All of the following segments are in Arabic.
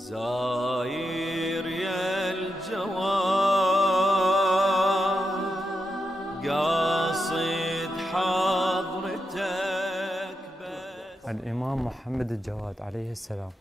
زاير يا الجواد قاصد حضرتك بس. الإمام محمد الجواد عليه السلام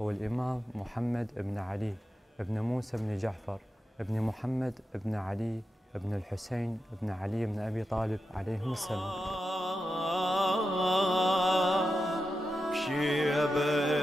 هو الإمام محمد بن علي بن موسى بن جعفر بن محمد بن علي بن الحسين بن علي بن أبي طالب عليهم السلام. شيبت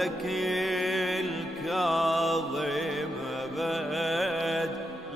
جدك الكاظم أبد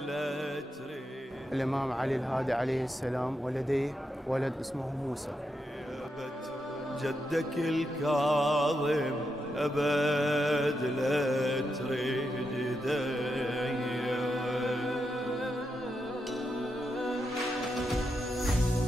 لا تريد الإمام علي الهادي عليه السلام ولديه ولد اسمه موسى. جدك الكاظم أبد لا تريد ديا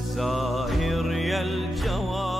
زاهر يا الجواد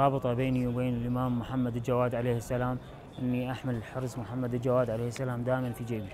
رابطة بيني وبين الإمام محمد الجواد عليه السلام. أني أحمل الحرز محمد الجواد عليه السلام دائما في جيبي.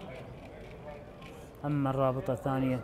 أما الرابطة الثانية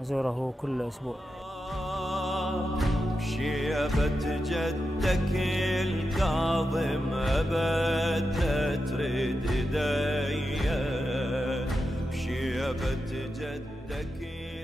أزوره كل أسبوع. شيبة جدك الكاظم أبد تريد ايديا شيبة جدك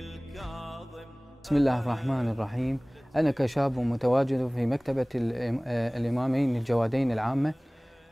الكاظم. بسم الله الرحمن الرحيم. أنا كشاب متواجد في مكتبة آه، الإمامين الجوادين العامة.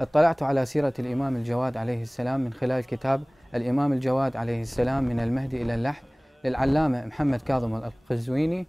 اطلعت على سيرة الإمام الجواد عليه السلام من خلال كتاب الإمام الجواد عليه السلام من المهدي إلى اللحد للعلامة محمد كاظم القزويني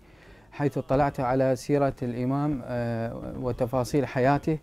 حيث اطلعت على سيرة الإمام آه، وتفاصيل حياته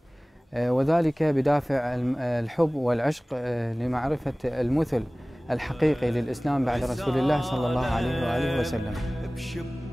آه، وذلك بدافع الحب والعشق لمعرفة المثل الحقيقي للإسلام بعد رسول الله صلى الله عليه وآله وسلم.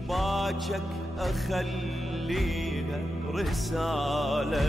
بشباكك أخليها رسالة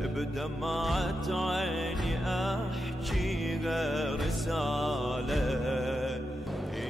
بدمعة عيني أحكيها رسالة.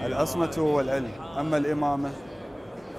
العصمة والعلم أما الإمامة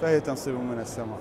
فهي تنصيب من السماء.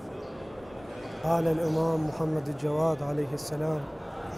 قال الإمام محمد الجواد عليه السلام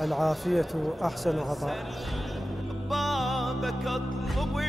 العافية أحسن عطاء. بابك اطلب